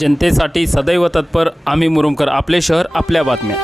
जनतेसाठी सदैव तत्पर आम्ही मुरुमकर आपले शहर आपल्या बातम्या.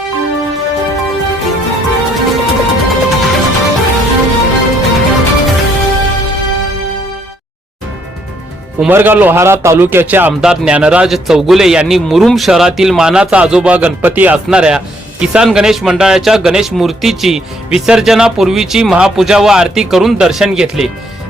उमरगा लोहारा तालुक्याचे आमदार ज्ञानराज चौगुले यांनी मुरुम शहरातील मानाचा आजोबा गणपती असणाऱ्या किसान गणेश मंडळाच्या गणेश मूर्तीची विसर्जनापूर्वीची महापूजा व आरती करून दर्शन घेतले.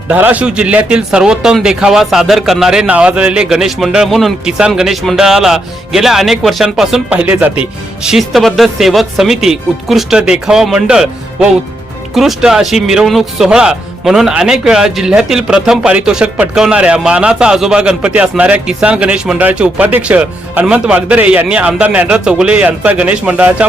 धाराशिव जिल्ह्यातील सर्वोत्तम देखावा सादर करणारे नावाजलेले गणेश मंडळ म्हणून किसान गणेश मंडळाला गेल्या अनेक वर्षांपासून पाहिले जाते. शिस्तबद्ध सेवक समिती उत्कृष्ट देखावा मंडळ व उत्कृष्ट अशी मिरवणूक सोहळा म्हणून अनेक वेळा जिल्ह्यातील प्रथम पारितोषिक पटकावणाऱ्या मानाचा आजोबा गणपती असणाऱ्या किसान गणेश मंडळाचे उपाध्यक्ष हनुमंत वागदरे यांनी आमदार ज्ञानराज चौगुले यांचा गणेश मंडळाच्या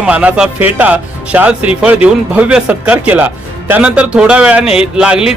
मानाचा फेटा शाल श्रीफळ देऊन भव्य सत्कार केला. त्यानंतर थोड्या वेळाने लागलीच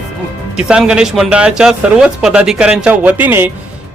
किसान गणेश मंडळाच्या सर्वच पदाधिकाऱ्यांच्या वतीने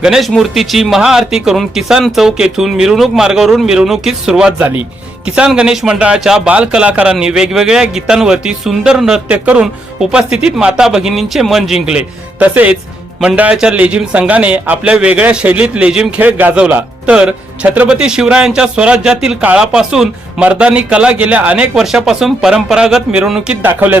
गणेश मूर्तीची महाआरती करून किसान चौक येथून मिरवणूक मार्गावरून मिरवणुकीस सुरुवात झाली. किसान गणेश मंडळाच्या बाल कलाकारांनी वेगवेगळ्या गीतांवरती सुंदर नृत्य करून उपस्थितीत माता भगिनींचे मन जिंकले. तसेच मंडळाच्या लेझिम संघाने आपल्या वेगळ्या शैलीत लेझिम खेळ गाजवला. तर छत्रपती शिवरायांच्या स्वराज्यातील काळापासून मर्दानी कला गेल्या अनेक वर्षापासून परंपरागत मिरवणुकीत दाखवल्या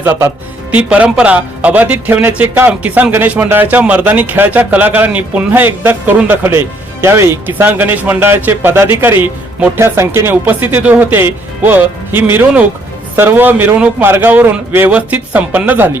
जातात. ती परंपरा अबाधित ठेवण्याचे काम किसान गणेश मंडळाच्या मर्दानी खेळाच्या कलाकारांनी पुन्हा एकदा करून दाखवले. यावेळी किसान गणेश मंडळाचे पदाधिकारी मोठ्या संख्येने उपस्थित होते व ही मिरवणूक सर्व मिरवणूक मार्गावरून व्यवस्थित संपन्न झाली.